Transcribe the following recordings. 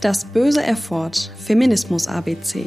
Das böse Erford Feminismus ABC.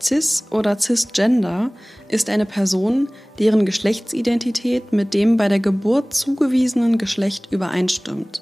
Cis oder Cisgender ist eine Person, deren Geschlechtsidentität mit dem bei der Geburt zugewiesenen Geschlecht übereinstimmt.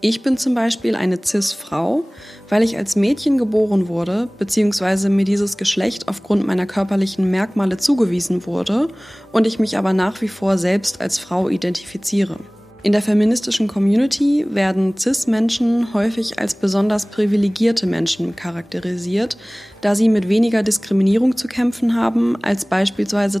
Ich bin zum Beispiel eine Cis-Frau, weil ich als Mädchen geboren wurde, beziehungsweise mir dieses Geschlecht aufgrund meiner körperlichen Merkmale zugewiesen wurde und ich mich aber nach wie vor selbst als Frau identifiziere. In der feministischen Community werden CIS-Menschen häufig als besonders privilegierte Menschen charakterisiert, da sie mit weniger Diskriminierung zu kämpfen haben als beispielsweise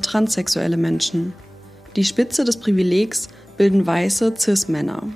transsexuelle Menschen. Die Spitze des Privilegs bilden weiße CIS-Männer.